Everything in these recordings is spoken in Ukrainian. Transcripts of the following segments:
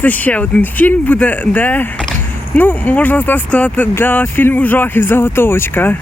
Це ще один фільм буде, де, ну, можна так сказати, для фільму жахів заготовочка.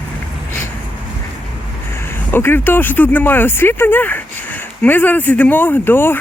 Окрім того, що тут немає освітлення, ми зараз йдемо до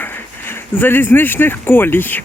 залізничних колій.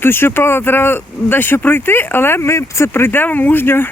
Тут, щоправда, треба дещо пройти, але ми це пройдемо мужньо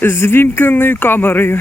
з вімкненою камерою.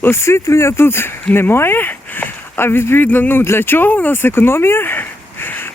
Освітлення тут немає, а відповідно, ну для чого у нас економія?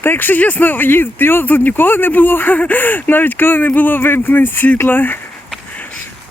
Та якщо чесно, його тут ніколи не було, навіть коли не було вимкнень світла.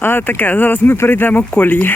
А таке, зараз ми перейдемо колії.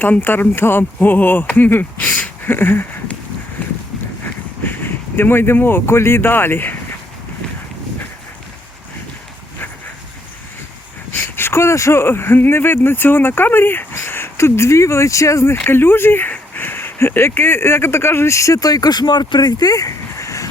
Там там там. Ого. Йдемо, йдемо, колії далі. Шкода, що не видно цього на камері. Тут дві величезних калюжі, які, як то кажуть, ще той кошмар прийти.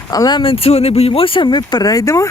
Але ми цього не боїмося, ми перейдемо.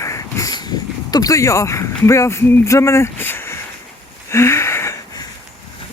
Тобто я, бо я для мене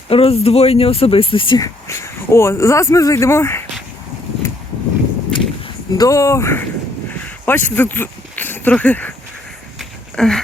роздвоєння особистості. О, зараз ми вже йдемо до. Бачите, тут трохи. е,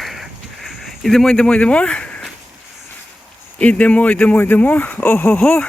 Йдемо, йдемо, йдемо. Йдемо, йдемо, йдемо. Ого-го.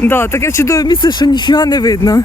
Да, таке чудове місце, що ніфіга не видно.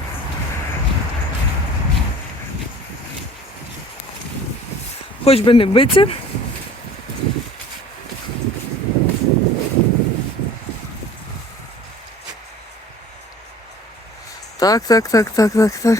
Хоч би не вбитися. Так, так, так, так, так, так.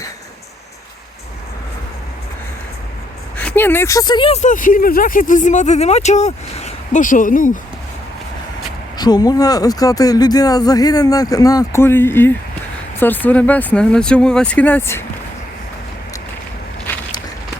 Ні, ну якщо серйозно, фільми жахи тут знімати нема чого. Бо що, ну. Що, можна сказати, людина загине на, на колі і царство небесне. На цьому і весь кінець.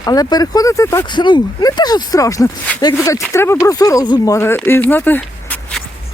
Але переходити так, ну, не те, що страшно. Як то кажуть, треба просто розум мати і знати,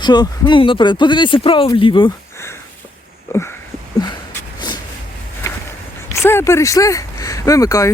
що, ну, наприклад, подивися вправо-вліво. Все, перейшли, вимикаю.